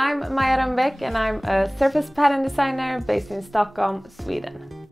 I'm Maja Rönnbäck and I'm a surface pattern designer based in Stockholm, Sweden.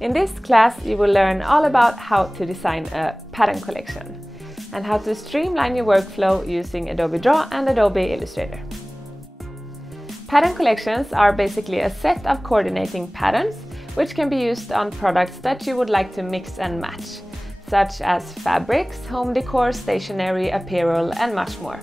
In this class you will learn all about how to design a pattern collection and how to streamline your workflow using Adobe Draw and Adobe Illustrator. Pattern collections are basically a set of coordinating patterns which can be used on products that you would like to mix and match such as fabrics, home decor, stationery, apparel and much more.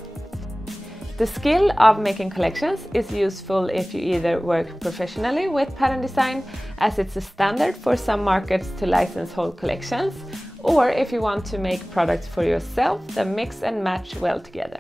The skill of making collections is useful if you either work professionally with pattern design, as it's a standard for some markets to license whole collections, or if you want to make products for yourself that mix and match well together.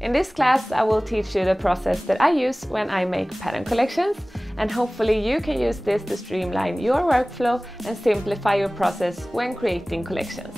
In this class I will teach you the process that I use when I make pattern collections and hopefully you can use this to streamline your workflow and simplify your process when creating collections.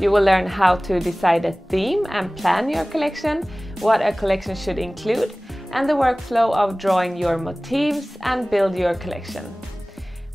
You will learn how to decide a theme and plan your collection, what a collection should include, and the workflow of drawing your motifs and build your collection.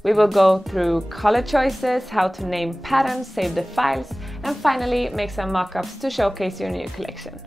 We will go through color choices, how to name patterns, save the files, and finally make some mockups to showcase your new collection.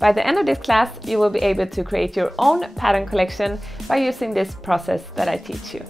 By the end of this class, you will be able to create your own pattern collection by using this process that I teach you.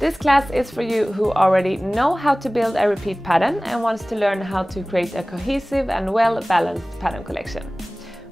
This class is for you who already know how to build a repeat pattern and wants to learn how to create a cohesive and well-balanced pattern collection.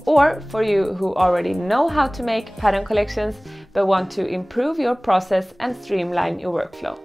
Or for you who already know how to make pattern collections but want to improve your process and streamline your workflow.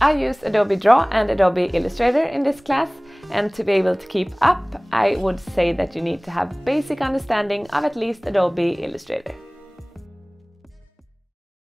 I use Adobe Draw and Adobe Illustrator in this class and to be able to keep up I would say that you need to have basic understanding of at least Adobe Illustrator.